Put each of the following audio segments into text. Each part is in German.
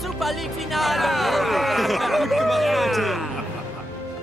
Super League Finale!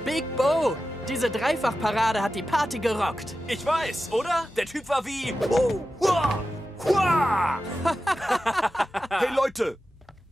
Big Bo, diese Dreifachparade hat die Party gerockt. Ich weiß, oder? Der Typ war wie... Hua, hua. Hey Leute,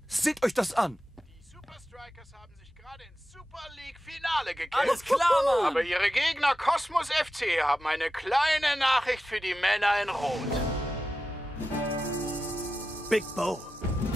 seht euch das an. Die Super Strikers haben sich gerade ins Super League Finale gekämpft. Alles klar, Mann! Aber ihre Gegner Kosmos FC haben eine kleine Nachricht für die Männer in Rot. Big Bo,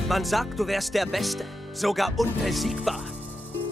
man sagt, du wärst der Beste, sogar unbesiegbar.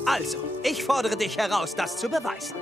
Also, ich fordere dich heraus, das zu beweisen.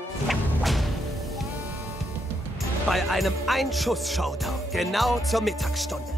Bei einem Einschuss-Showdown, genau zur Mittagsstunde.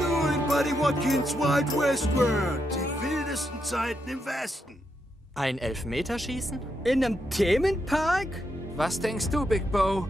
Nur in Buddy Watkins Wild West World. Die wildesten Zeiten im Westen. Ein Elfmeterschießen? In einem Themenpark? Was denkst du, Big Bo?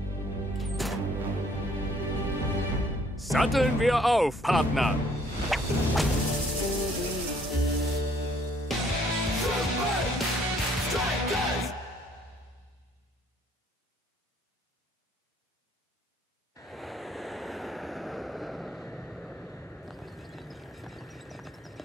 Satteln wir auf, Partner!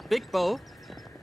Big Bo,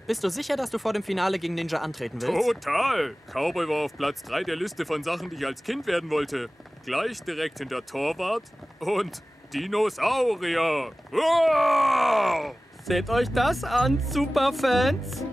bist du sicher, dass du vor dem Finale gegen Ninja antreten willst? Total! Cowboy war auf Platz 3 der Liste von Sachen, die ich als Kind werden wollte. Gleich direkt hinter Torwart und Dinosaurier. Wow! Seht euch das an, Superfans!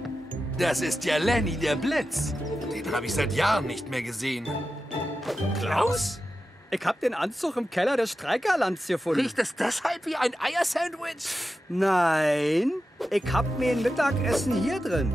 Das ist ja Lenny der Blitz. Den habe ich seit Jahren nicht mehr gesehen. Klaus? Ich hab den Anzug im Keller des Streikerlands gefunden. Riecht es deshalb wie ein Eiersandwich? Nein, ich hab mir ein Mittagessen hier drin.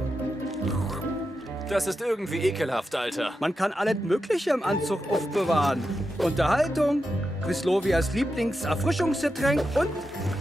Das ist irgendwie ekelhaft, Alter. Man kann alles Mögliche im Anzug aufbewahren. Unterhaltung, Wislovias Lieblingserfrischungsgetränk und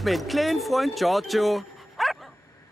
mein kleinen Freund Giorgio.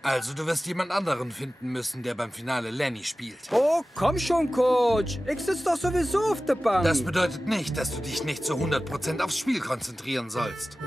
Also du wirst jemand anderen finden müssen, der beim Finale Lenny spielt. Oh, komm schon, Coach. Ich sitz doch sowieso auf der Bank. Das bedeutet nicht, dass du dich nicht zu 100% aufs Spiel konzentrieren sollst.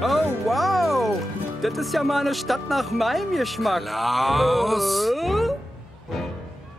oh, wow. Das ist ja mal eine Stadt nach meinem Geschmack. Klaus! Äh?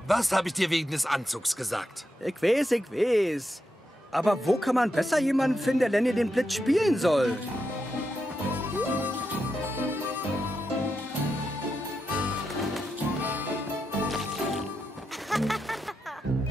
Was habe ich dir wegen des Anzugs gesagt? Ich weiß, ich weiß. Aber wo kann man besser jemanden finden, der Lenny den Blitz spielen soll?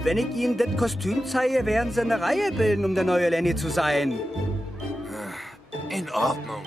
Wenn ich Ihnen das Kostüm zeige, werden Sie eine Reihe bilden, um der neue Lenny zu sein. In Ordnung.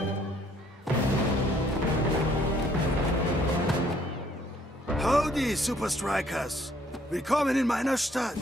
Howdy, Super Strikers. Willkommen in meiner Stadt.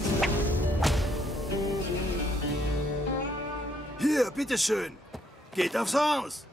Hier, bitteschön. Geht aufs Haus.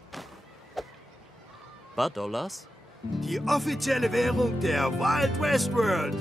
War Dollars? Die offizielle Währung der Wild West World.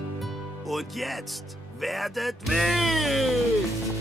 Und jetzt werdet wild!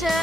Leute.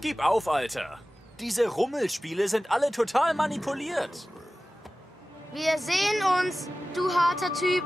Gib auf, Alter. Diese Rummelspiele sind alle total manipuliert. Wir sehen uns, du harter Typ.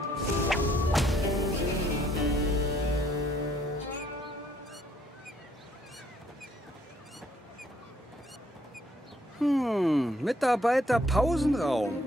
Hm, Mitarbeiter Pausenraum.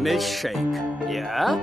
Milchshake. Ja?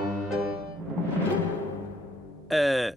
Äh,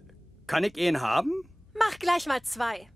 kann ich ihn haben? Mach gleich mal zwei.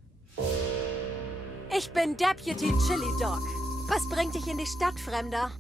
Ich bin Deputy Chili Dog. Was bringt dich in die Stadt, Fremder?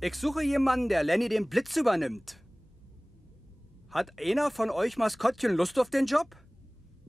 Ich suche jemanden, der Lenny den Blitz übernimmt. Hat einer von euch Maskottchen Lust auf den Job?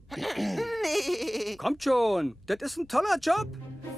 nee. Kommt schon, das ist ein toller Job.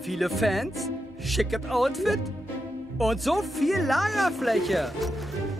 Viele Fans, schickes Outfit und so viel Lagerfläche.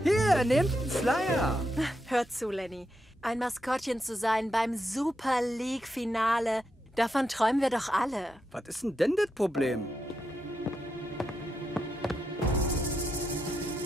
Hier, nehmt einen Flyer. Hör zu, Lenny. Ein Maskottchen zu sein beim Super League-Finale, davon träumen wir doch alle. Was ist denn denn das Problem?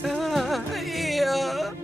Ah, ja.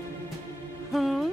Hm?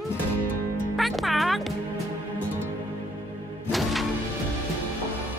Bang, bang.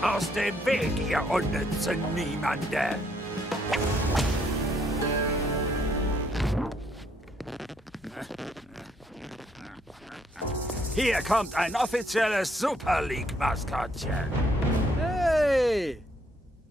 Aus dem Weg, ihr unnützen Niemande! Hier kommt ein offizielles Super League-Maskottchen. Hey,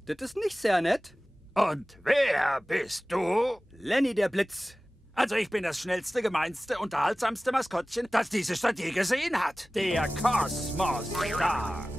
das ist nicht sehr nett. Und wer bist du? Lenny der Blitz. Also ich bin das schnellste, gemeinste, unterhaltsamste Maskottchen, das diese Stadt je gesehen hat. Der Kosmos Star.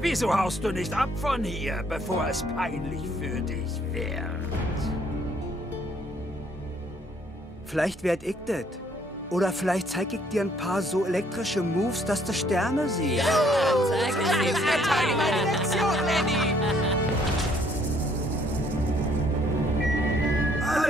Wieso haust du nicht ab von hier, bevor es peinlich für dich wird? Vielleicht werd ich das. Oder vielleicht zeig ich dir ein paar so elektrische Moves, dass du Sterne siehst. Ja, zeig es ihm. Erteile meine Lektion, Lenny.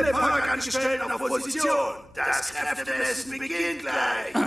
Alle Parkangestellten auf Position. Das Kräftemessen beginnt gleich.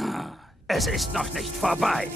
Es ist noch nicht vorbei.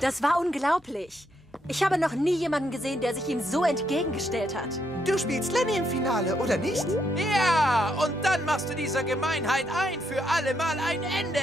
Das war unglaublich. Ich habe noch nie jemanden gesehen, der sich ihm so entgegengestellt hat. Du spielst Lenny im Finale, oder nicht? Ja, und dann machst du dieser Gemeinheit ein für alle Mal ein Ende.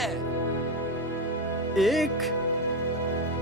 Ich...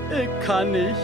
Ich kann nicht.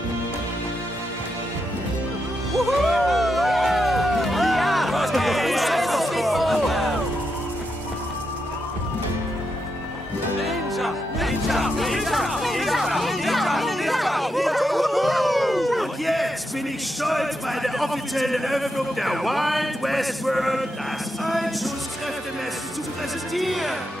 Offiziellen Eröffnung der Wild West World das Einschusskräftemessen zu präsentieren.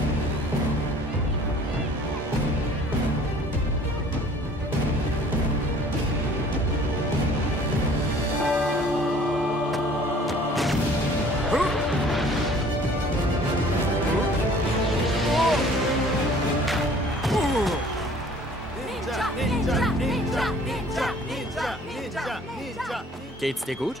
Geht's dir gut?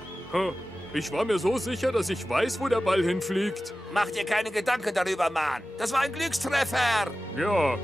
Ich war mir so sicher, dass ich weiß, wo der Ball hinfliegt. Mach dir keine Gedanken darüber, Mann. Das war ein Glückstreffer. Ja,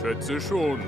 schätze schon.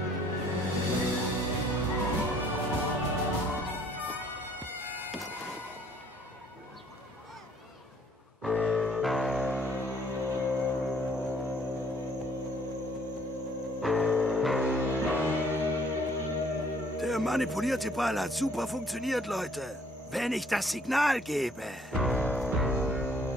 Der manipulierte Ball hat super funktioniert, Leute. Wenn ich das Signal gebe,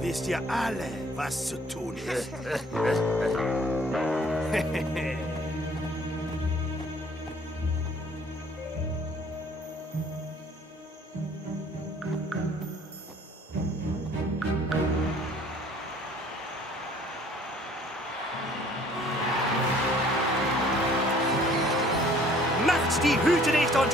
wisst ihr alle, was zu tun ist.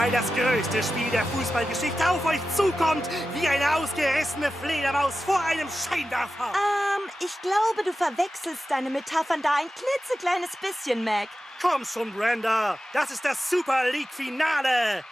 weil das größte Spiel der Fußballgeschichte auf euch zukommt, wie eine ausgerissene Fledermaus vor einem Scheinwerfer. Ähm, ich glaube, du verwechselst deine Metaphern da ein klitzekleines bisschen, Mac. Komm schon, Brenda, das ist das Super League-Finale.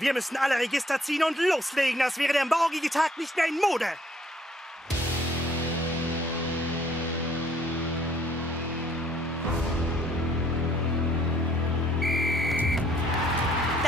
Wir müssen alle Register ziehen und loslegen, als wäre der morgige Tag nicht mehr in Mode.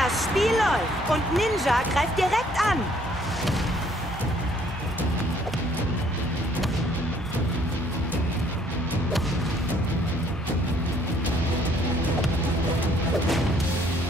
Das Spiel läuft und Ninja greift direkt an.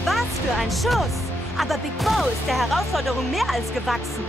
Was für ein Schuss! Aber Big Bo ist der Herausforderung mehr als gewachsen.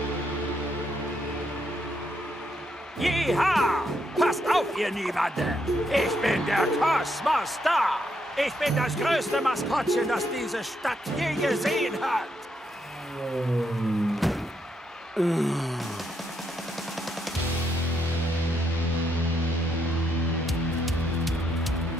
Jeha! Passt auf, ihr Niemande! Ich bin der Kosmos Star! Ich bin das größte Maskottchen, das diese Stadt je gesehen hat!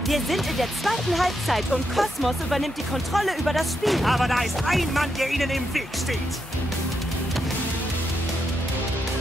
Wir sind in der zweiten Halbzeit und Kosmos übernimmt die Kontrolle über das Spiel. Aber da ist ein Mann, der ihnen im Weg steht.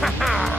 Big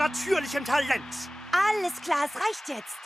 natürlichem Talent. Alles klar, es reicht jetzt.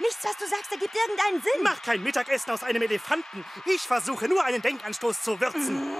Nichts, was du sagst, ergibt irgendeinen Sinn. Mach kein Mittagessen aus einem Elefanten. Ich versuche nur einen Denkanstoß zu würzen.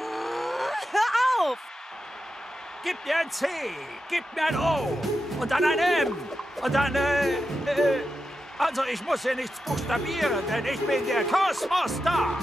Hör auf! Gib mir ein C, gib mir ein O und dann ein M und dann, äh, äh, also ich muss hier nichts buchstabieren, denn ich bin der Kosmos-Star.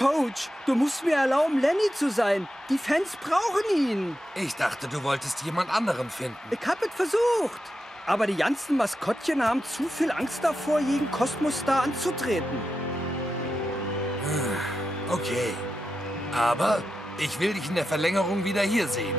Coach, du musst mir erlauben, Lenny zu sein. Die Fans brauchen ihn. Ich dachte, du wolltest jemand anderen finden. Ich hab es versucht. Aber die ganzen Maskottchen haben zu viel Angst davor, jeden Kosmos-Star anzutreten. Okay. Aber ich will dich in der Verlängerung wieder hier sehen.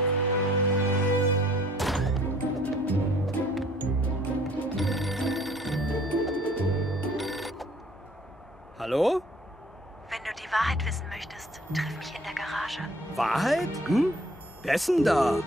Hallo? Triff mich in der Garage. Wahrheit? Hm? Denn da?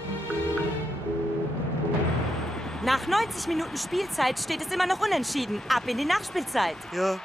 Nach 90 Minuten Spielzeit steht es immer noch unentschieden. Ab in die Nachspielzeit. Ja,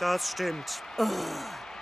das stimmt. Oh.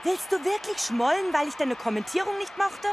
Willst du wirklich schmollen, weil ich deine Kommentierung nicht mochte?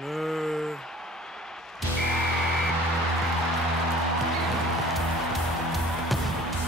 Nö.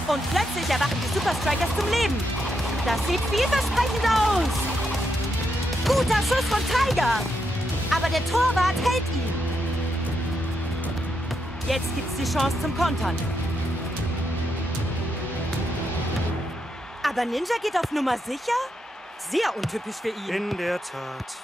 Und plötzlich erwachen die Super Strikers zum Leben. Das sieht vielversprechend aus. Guter Schuss von Tiger. Aber der Torwart hält ihn. Jetzt gibt's die Chance zum Kontern. Aber Ninja geht auf Nummer sicher? Sehr untypisch für ihn. In der Tat.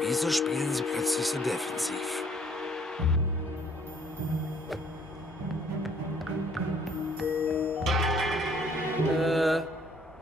Wieso spielen sie plötzlich so defensiv?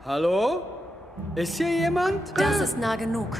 Hallo? Ist hier jemand? Das ist nah genug.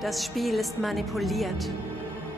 Das Spiel ist manipuliert.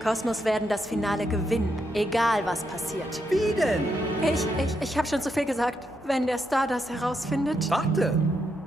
Kosmos werden das Finale gewinnen, egal was passiert. Wie denn? Ich, ich, ich habe schon zu viel gesagt. Wenn der Star das herausfindet. Warte!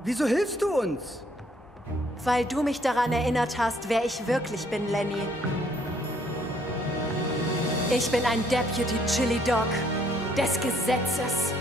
Wieso hilfst du uns? Weil du mich daran erinnert hast, wer ich wirklich bin, Lenny. Ich bin ein Deputy Chili Dog des Gesetzes.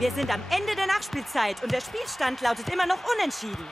Wir sind am Ende der Nachspielzeit und der Spielstand lautet immer noch unentschieden.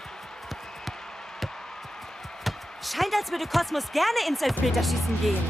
Scheint, als würde Kosmos gerne ins Elfmeterschießen gehen.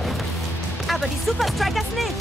Aber die Super Strikers nicht.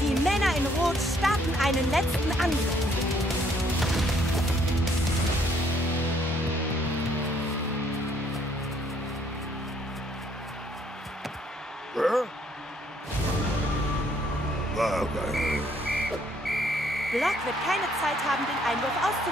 Die Männer in Rot starten einen letzten Angriff.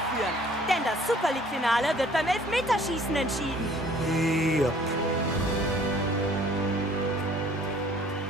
Auszuführen. Denn das Super League-Finale wird beim Elfmeterschießen entschieden. Yep.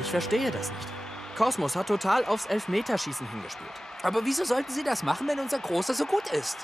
Ich verstehe das nicht. Kosmos hat total aufs Elfmeterschießen hingespielt. Aber wieso sollten sie das machen, wenn unser Großer so gut ist?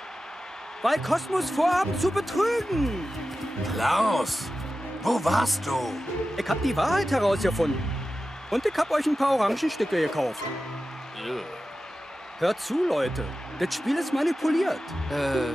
Weil Kosmos vorhaben zu betrügen. Klaus, wo warst du? Ich hab die Wahrheit herausgefunden. Und ich hab euch ein paar Orangenstücke gekauft. Hört zu, Leute. Das Spiel ist manipuliert. Äh,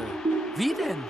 wie denn?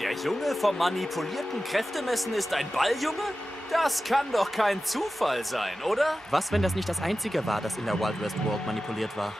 Der Junge vom manipulierten Kräftemessen ist ein Balljunge? Das kann doch kein Zufall sein, oder? Was, wenn das nicht das Einzige war, das in der Wild West World manipuliert war?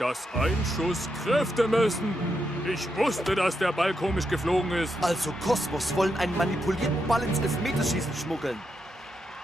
Das Einschuss Kräftemessen. Ich wusste, dass der Ball komisch geflogen ist. Also Kosmos wollen einen manipulierten Ball ins Elfmeterschießen schmuggeln.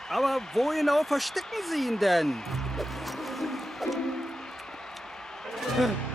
Aber wo genau verstecken sie ihn denn?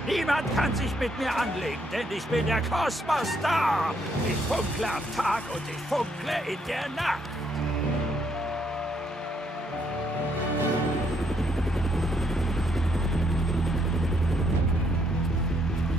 Niemand kann sich mit mir anlegen, denn ich bin der Cosmos Star. Ich funkle am Tag und ich funkle in der Nacht.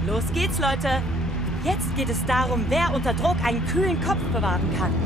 Los geht's, Leute. Jetzt geht es darum, wer unter Druck einen kühlen Kopf bewahren kann.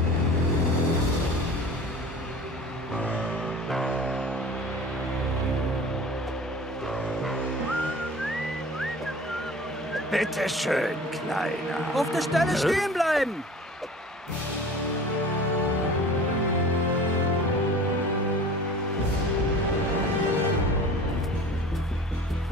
Bitte schön, Kleiner. Auf der Stelle stehen bleiben!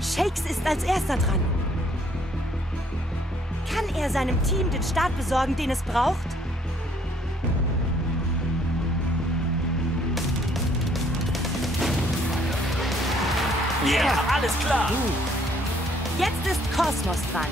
Shakes ist als erster dran. Kann er seinem Team den Start besorgen, den es braucht? Ja, yeah, alles klar. Jetzt ist Kosmos dran.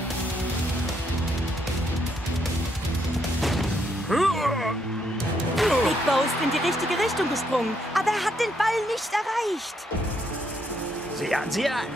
Big Bo ist in die richtige Richtung gesprungen, aber er hat den Ball nicht erreicht. Sieh an, sieh an.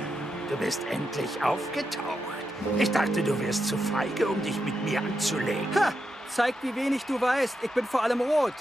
Du bist endlich aufgetaucht. Ich dachte, du wärst zu feige, um dich mit mir anzulegen. Ha! Zeig, wie wenig du weißt. Ich bin vor allem rot.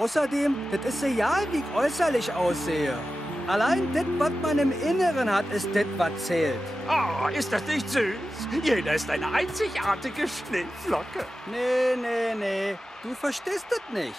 Außerdem, das ist egal, wie ich äußerlich aussehe. Allein das, was man im Inneren hat, ist das, was zählt. Oh, ist das nicht süß? Jeder ist eine einzigartige Schneeflocke. Nee, nee, nee. Du verstehst das nicht.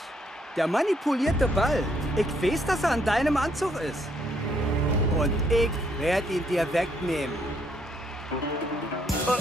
Der manipulierte Ball. Ich weiß, dass er an deinem Anzug ist. Und ich werde ihn dir wegnehmen. Oh,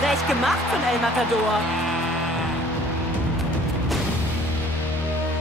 frech gemacht von El Matador.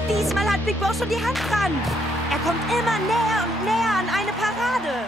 Diesmal hat Big Bo schon die Hand dran. Er kommt immer näher und näher an eine Parade.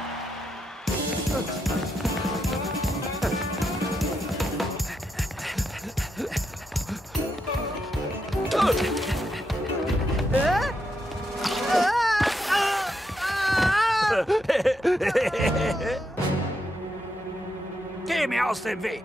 Geh mir aus dem Weg.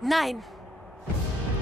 Nein.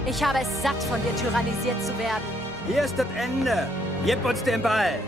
Ich habe es satt, von dir tyrannisiert zu werden. Hier ist das Ende. Gib uns den Ball.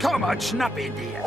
Komm und schnapp ihn dir.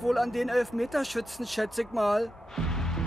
Wohl an den Elfmeterschützen, schätze ich mal.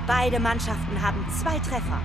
Beide Mannschaften haben zwei Treffer.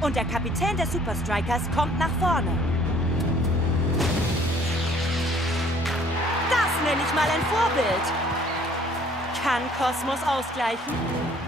Und der Kapitän der Super Strikers kommt nach vorne. Das nenne ich mal ein Vorbild. Kann Kosmos ausgleichen?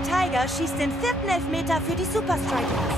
Twisting Tiger schießt den vierten Elfmeter für die Super Strikers.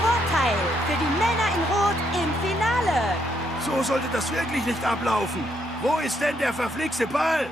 Vorteil für die Männer in Rot im Finale. So sollte das wirklich nicht ablaufen. Wo ist denn der verflixte Ball?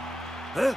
Hä?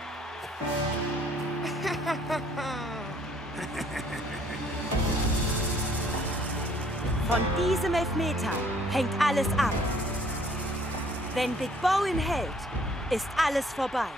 Von diesem Elfmeter hängt alles ab. Wenn Big Bo ihn hält, ist alles vorbei.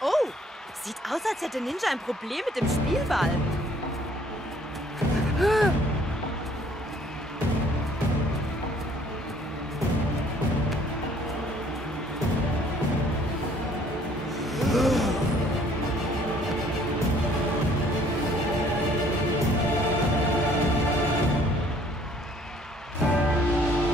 Oh, sieht aus, als hätte Ninja ein Problem mit dem Spielball.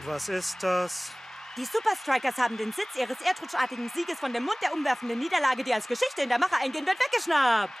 Und was ist das? Die Super Strikers haben den Sitz ihres erdrutschartigen Sieges von dem Mund der umwerfenden Niederlage, die als Geschichte in der Mache eingehen wird, weggeschnappt.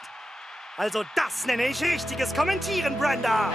Also das nenne ich richtiges Kommentieren, Brenda.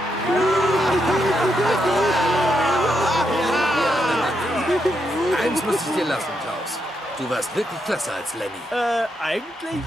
Eins muss ich dir lassen, Klaus. Du warst wirklich klasse als Lenny. Äh, eigentlich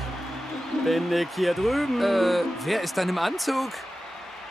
bin ich hier drüben. Äh, wer ist dann im Anzug?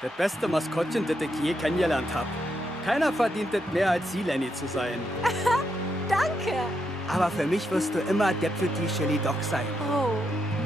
Das beste Maskottchen, das ich je kennengelernt habe. Keiner verdient es mehr als Sie, Lenny, zu sein. Danke. Aber für mich wirst du immer Deputy Shelly Doc sein. Oh,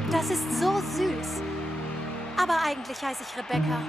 das ist so süß. Aber eigentlich heiße ich Rebecca.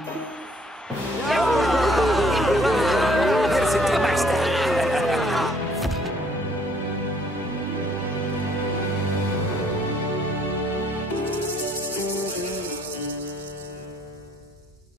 Ja. Wir sind die Meister.